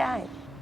ได้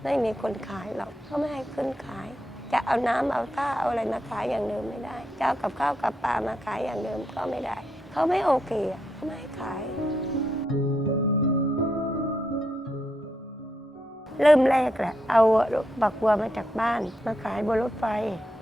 ไม่มีคนขายหรอกเขาไม่ให้ขึ้นขาย จะเอาน้ำเอาท่าเอาอะไรมาขายอย่างเดิมไม่ได้จะเอากับข้าวกับปลามาขายอย่างเดิมก็ไม่ได้ เขาไม่โอเคเขาไม่ให้ขาย เริ่มแรกแหละเอาปักบัวมาจากบ้าน มาขายบนรถไฟ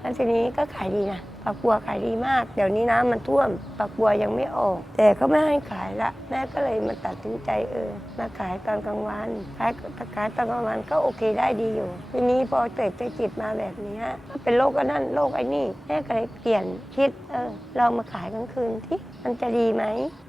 แล้วทีนี้ก็ขายดีนะปักบัวขายดีมาก เดี๋ยวนี้น้ำมันท่วมปักบัวยังไม่ออก แต่เขาไม่ให้ขายละ แม่ก็เลยมาตัดสินใจเออ มาขายตอนกลางวัน ขายขายตอนกลางวันก็โอเคได้ดีอยู่ ทีนี้พอเศรษฐกิจมาแบบนี้เป็นโรคก็นั่นโรคไอ้นี่แม่ก็เลยเปลี่ยนคิดเออเรามาขายกลางคืนที่มันจะดีไหม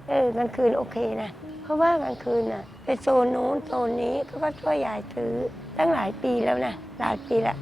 เออกลางคืนโอเคนะเพราะว่ากลางคืนน่ะไปโซนนู้นโซนนี้เขาก็ช่วยยายซื้อตั้งหลายปีแล้วนะหลายปีละ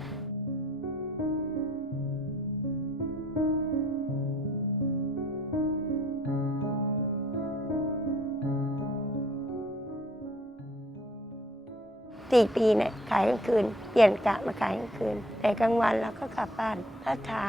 สี่ปีเนี่ยขายกลางคืน เปลี่ยนกะมาขายกลางคืน แต่กลางวันเราก็กลับบ้านถ้าเช้า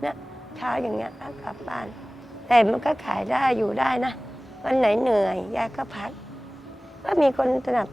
เนี่ยเช้าอย่างเงี้ยก็กลับบ้าน แต่มันก็ขายได้อยู่ได้นะวันไหนเหนื่อยยายก็พักก็มีคนสนับ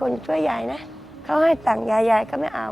คนช่วยยายนะเขาให้ตังยายยายก็ไม่เอา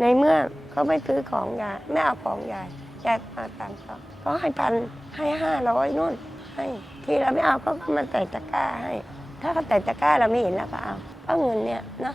ในเมื่อเขาไม่ซื้อของยายไม่เอาของยายยายก็เอาตังเขาเขาให้พันให้ห้าร้อยนู่นให้ที่เราไม่เอาเขาก็มาใส่ตะกร้าให้ ถ้าเขาใส่ตะกร้าเราไม่เห็นเราก็เอาก็เงินเนี่ยเนาะ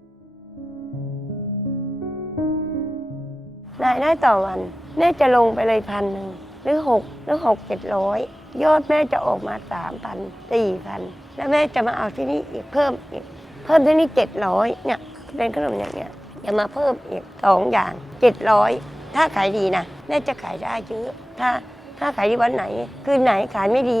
รายได้ต่อวัน แม่จะลงไปเลยพันหนึ่งหรือหกหรือหกเจ็ดร้อยยอดแม่จะออกมาสามพันสี่พันแล้วแม่จะมาเอาที่นี่อีกเพิ่มอีกเพิ่มที่นี่เจ็ดร้อยเนี่ยเป็นขนมอย่างเนี้ยจะมาเพิ่มอีกสองอย่างเจ็ดร้อยถ้าขายดีนะแม่จะขายได้เยอะถ้าถ้าขายดีวันไหน คืนไหนขายไม่ดี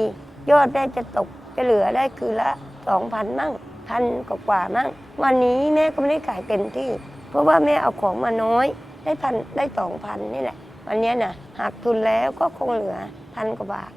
ยอดแม่จะตกจะเหลือได้คืนละสองพันมั่งพันกว่ามั่งวันนี้แม่ก็ไม่ได้ขายเต็มที่ เพราะว่าแม่เอาของมาน้อย ได้พันได้สองพันนี่แหละ วันนี้ยนะหักทุนแล้วก็คงเหลือพันกว่าบาท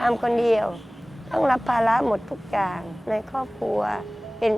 ทำคนเดียว ต้องรับภาระหมดทุกอย่างในครอบครัวเป็น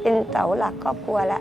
เป็นเสาหลักครอบครัวละ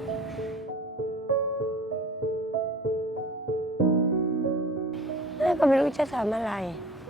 แม่ก็ไม่รู้จะทำอะไร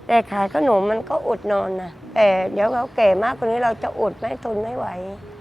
แต่ขายขนมมันก็อดนอนนะแต่เดี๋ยวเขาแก่มากกว่านี้เราจะอดไม่ทนไม่ไหว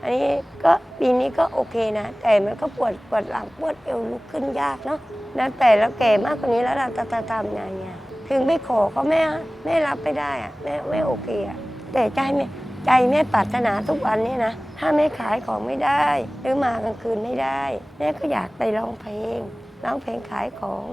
อันนี้ก็ปีนี้ก็โอเคนะ แต่มันก็ปวดปวดหลังปวดเอวลุกขึ้นยากเนาะแล้วแต่เราแก่มากกว่านี้แล้วเราจะทำยังไงถึงไม่ขอก็แม่แม่รับไม่ได้อะแม่ไม่โอเคอะแต่ใจแม่ใจแม่ปรารถนาทุกวันนี้นะถ้าแม่ขายของไม่ได้ หรือมากลางคืนไม่ได้ แม่ก็อยากไปร้องเพลงร้องเพลงขายของ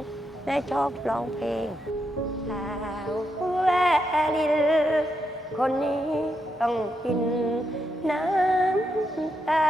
แม่ชอบร้องเพลงสาวแว ลิล คนนี้ต้องกินน้ำตา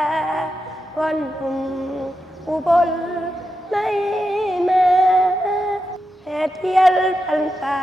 วันหุ่มอุบลไม่มาแต่เที่ยวพันตา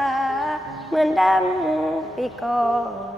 เหมือนดังปีก่อน